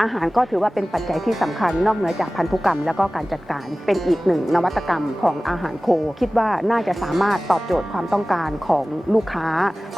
อาหารก็ถือว่าเป็นปัจจัยที่สำคัญนอกเหนือจากพันธุกรรม แล้วก็การจัดการเป็นอีกหนึ่งนวัตกรรมของอาหารโค คิดว่าน่าจะสามารถตอบโจทย์ความต้องการของลูกค้า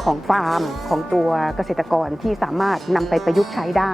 ของฟาร์ม ของตัวเกษตรกรที่สามารถนำไปประยุกต์ใช้ได้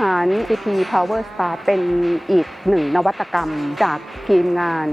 หาร CP Power Star เป็นอีกหนึ่งนวัตกรรมจากทีมงาน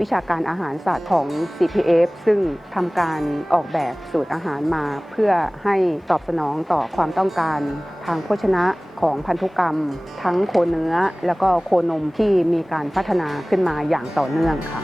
วิชาการอาหารศาสตร์ของ CPF ซึ่งทำการออกแบบสูตรอาหารมาเพื่อให้ตอบสนองต่อความต้องการทางโภชนะของพันธุกรรม ทั้งโคเนื้อ แล้วก็โคนมที่มีการพัฒนาขึ้นมาอย่างต่อเนื่องค่ะ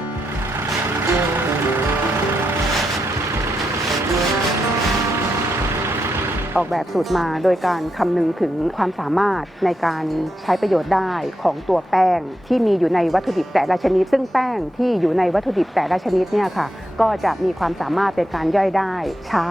ออกแบบสูตรมาโดยการคำนึงถึงความสามารถในการใช้ประโยชน์ได้ของตัวแป้งที่มีอยู่ในวัตถุดิบแต่ละชนิด ซึ่งแป้งที่อยู่ในวัตถุดิบแต่ละชนิดเนี่ยค่ะก็จะมีความสามารถในการย่อยได้ ช้า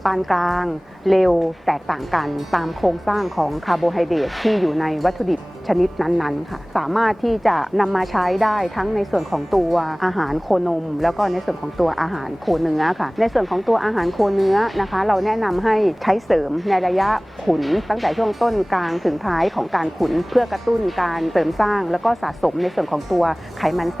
ปานกลาง เร็วแตกต่างกันตามโครงสร้างของคาร์โบไฮเดรตที่อยู่ในวัตถุดิบชนิดนั้นๆค่ะ สามารถที่จะนำมาใช้ได้ทั้งในส่วนของตัวอาหารโคนม แล้วก็ในส่วนของตัวอาหารโคเนื้อค่ะ ในส่วนของตัวอาหารโคเนื้อนะคะ เราแนะนำให้ใช้เสริมในระยะขุน ตั้งแต่ช่วงต้นกลางถึงท้ายของการขุน เพื่อกระตุ้นการเสริมสร้าง แล้วก็สะสมในส่วนของตัวไขมันแท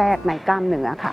รกในกล้ามเนื้อค่ะ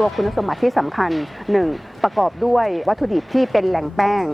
ตัวคุณสมบัติที่สำคัญ 1. ประกอบด้วยวัตถุดิบที่เป็นแหล่งแป้ง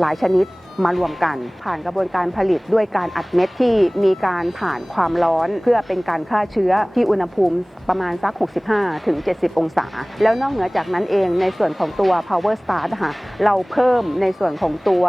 หลายชนิดมารวมกัน ผ่านกระบวนการผลิตด้วยการอัดเม็ดที่มีการผ่านความร้อน เพื่อเป็นการฆ่าเชื้อที่อุณหภูมิประมาณสัก 65 ถึง 70 องศา แล้วนอกเหนือจากนั้นเองในส่วนของตัว power start นะคะเราเพิ่มในส่วนของตัว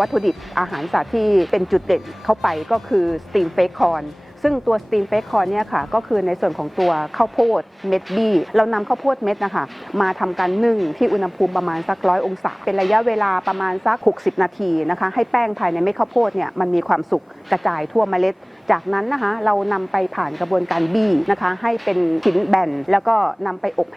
วัตถุดิบอาหารสัตว์ที่เป็นจุดเด่นเข้าไปก็คือ steam fake corn ซึ่งตัวสตีมเฟคคอนเนี่ยค่ะก็คือในส่วนของตัวข้าวโพดเม็ดบี้เรานำข้าวโพดเม็ดนะคะมาทำการนึ่งที่อุณหภูมิประมาณสักร้อยองศา เป็นระยะเวลาประมาณสัก 60 นาทีนะคะให้แป้งภายในเม็ดข้าวโพดเนี่ยมันมีความสุกกระจายทั่วเมล็ด จากนั้นนะคะเรานำไปผ่านกระบวนการบี้นะคะให้เป็นชิ้นแบนแล้วก็นำไปอบใ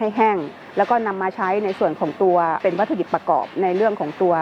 ห้แห้งแล้วก็นำมาใช้ในส่วนของตัวเป็นวัตถุดิบประกอบในเรื่องของตัว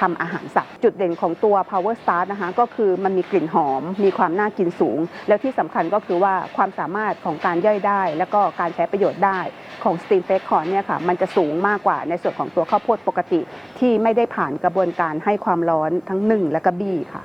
ทำอาหารสัตว์ จุดเด่นของตัว power start นะคะก็คือมันมีกลิ่นหอม มีความน่ากินสูง แล้วที่สำคัญก็คือว่าความสามารถของการย่อยได้ แล้วก็การใช้ประโยชน์ได้ของ steam fake corn เนี่ยค่ะมันจะสูงมากกว่าในส่วนของตัวข้าวโพดปกติ ที่ไม่ได้ผ่านกระบวนการให้ความร้อนทั้งนึ่งและก็บี้ค่ะ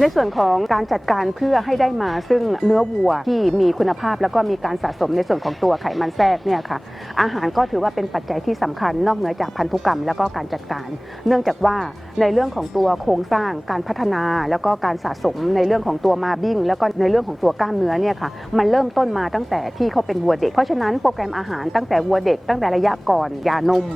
ในส่วนของการจัดการเพื่อให้ได้มาซึ่งเนื้อวัวที่มีคุณภาพ แล้วก็มีการสะสมในส่วนของตัวไขมันแทรกเนี่ยค่ะอาหารก็ถือว่าเป็นปัจจัยที่สำคัญนอกเหนือจากพันธุกรรม แล้วก็การจัดการ เนื่องจากว่าในเรื่องของตัวโครงสร้างการพัฒนา แล้วก็การสะสมในเรื่องของตัวมาบิ้งแล้วก็ในเรื่องของตัวกล้ามเนื้อเนี่ยค่ะมันเริ่มต้นมาตั้งแต่ที่เขาเป็นวัวเด็ก เพราะฉะนั้นโปรแกรมอาหารตั้งแต่วัวเด็ก ตั้งแต่ระยะก่อนหย่านม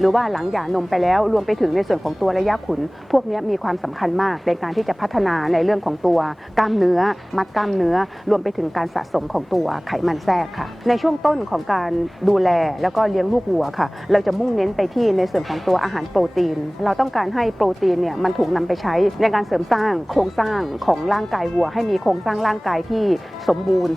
หรือว่าหลังหย่านมไปแล้ว รวมไปถึงในส่วนของตัวระยะขุน พวกนี้มีความสำคัญมากในการที่จะพัฒนาในเรื่องของตัวกล้ามเนื้อ มัดกล้ามเนื้อ รวมไปถึงการสะสมของตัวไขมันแทรกค่ะ ในช่วงต้นของการดูแลแล้วก็เลี้ยงลูกวัวค่ะ เราจะมุ่งเน้นไปที่ในส่วนของตัวอาหารโปรตีน เราต้องการให้โปรตีนเนี่ยมันถูกนำไปใช้ในการเสริมสร้างโครงสร้างของร่างกายวัว ให้มีโครงสร้างร่างกายที่สมบูรณ์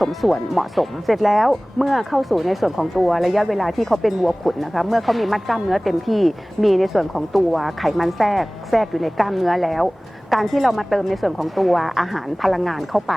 สมส่วนเหมาะสม เสร็จแล้วเมื่อเข้าสู่ในส่วนของตัวระยะเวลาที่เขาเป็นวัวขุนนะคะเมื่อเขามีมัดกล้ามเนื้อเต็มที่มีในส่วนของตัวไขมันแทรกแทรกอยู่ในกล้ามเนื้อแล้ว การที่เรามาเติมในส่วนของตัวอาหารพลังงานเข้าไป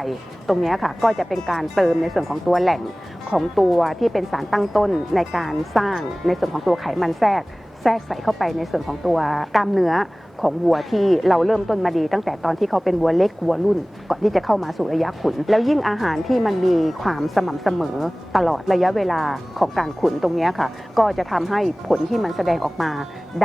ตรงนี้ค่ะก็จะเป็นการเติมในส่วนของตัวแหล่งของตัวที่เป็นสารตั้งต้นในการสร้างในส่วนของตัวไขมันแทรก แทรกใส่เข้าไปในส่วนของตัวกล้ามเนื้อของวัวที่เราเริ่มต้นมาดี ตั้งแต่ตอนที่เขาเป็นวัวเล็กวัวรุ่น ก่อนที่จะเข้ามาสู่ระยะขุน แล้วยิ่งอาหารที่มันมีความสม่ำเสมอตลอดระยะเวลาของการขุนตรงนี้ค่ะ ก็จะทำให้ผลที่มันแสดงออกมา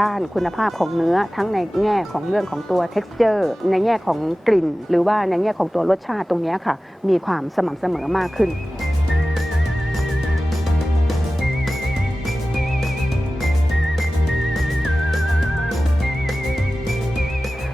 ด้านคุณภาพของเนื้อทั้งในแง่ของเรื่องของตัว texture ในแง่ของกลิ่น หรือว่าในแง่ของตัวรสชาติตรงนี้ค่ะ มีความสม่ำเสมอมากขึ้น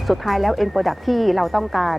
สุดท้ายแล้ว end product ที่เราต้องการ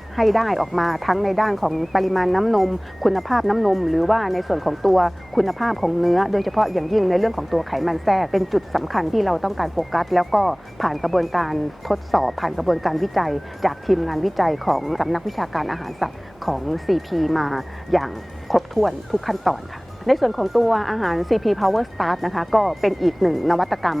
ให้ได้ออกมาทั้งในด้านของปริมาณน้ำนม คุณภาพน้ำนม หรือว่าในส่วนของตัวคุณภาพของเนื้อ โดยเฉพาะอย่างยิ่งในเรื่องของตัวไขมันแทรกเป็นจุดสำคัญที่เราต้องการโฟกัส แล้วก็ผ่านกระบวนการทดสอบ ผ่านกระบวนการวิจัย จากทีมงานวิจัยของสำนักวิชาการอาหารสัตว์ของ CP มาอย่างครบถ้วนทุกขั้นตอนค่ะ ในส่วนของตัวอาหาร CP Power Start นะคะก็เป็นอีกหนึ่งนวัตกรรม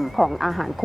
ของอาหารโค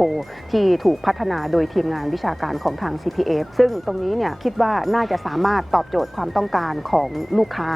ที่ถูกพัฒนาโดยทีมงานวิชาการของทาง CPF ซึ่งตรงนี้เนี่ยคิดว่าน่าจะสามารถตอบโจทย์ความต้องการของลูกค้า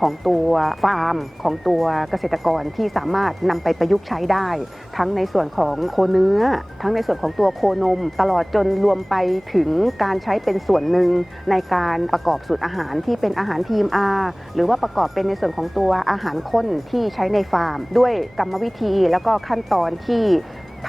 ของตัวฟาร์ม ของตัวเกษตรกรที่สามารถนำไปประยุกต์ใช้ได้ ทั้งในส่วนของโคเนื้อ ทั้งในส่วนของตัวโคนม ตลอดจนรวมไปถึงการใช้เป็นส่วนหนึ่งในการประกอบสูตรอาหารที่เป็นอาหารทีม R หรือว่าประกอบเป็นในส่วนของตัวอาหารข้นที่ใช้ในฟาร์ม ด้วยกรรมวิธีแล้วก็ขั้นตอนที่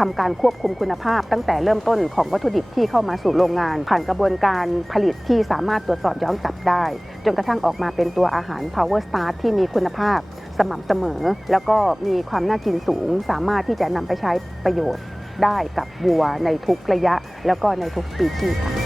ทำการควบคุมคุณภาพ ตั้งแต่เริ่มต้นของวัตถุดิบที่เข้ามาสู่โรงงาน ผ่านกระบวนการผลิตที่สามารถตรวจสอบย้อนกลับได้ จนกระทั่งออกมาเป็นตัวอาหาร Power star ที่มีคุณภาพสม่ำเสมอ แล้วก็มีความน่ากินสูง สามารถที่จะนำไปใช้ประโยชน์ได้กับวัวในทุกระยะ แล้วก็ในทุกสปีชีส์ค่ะ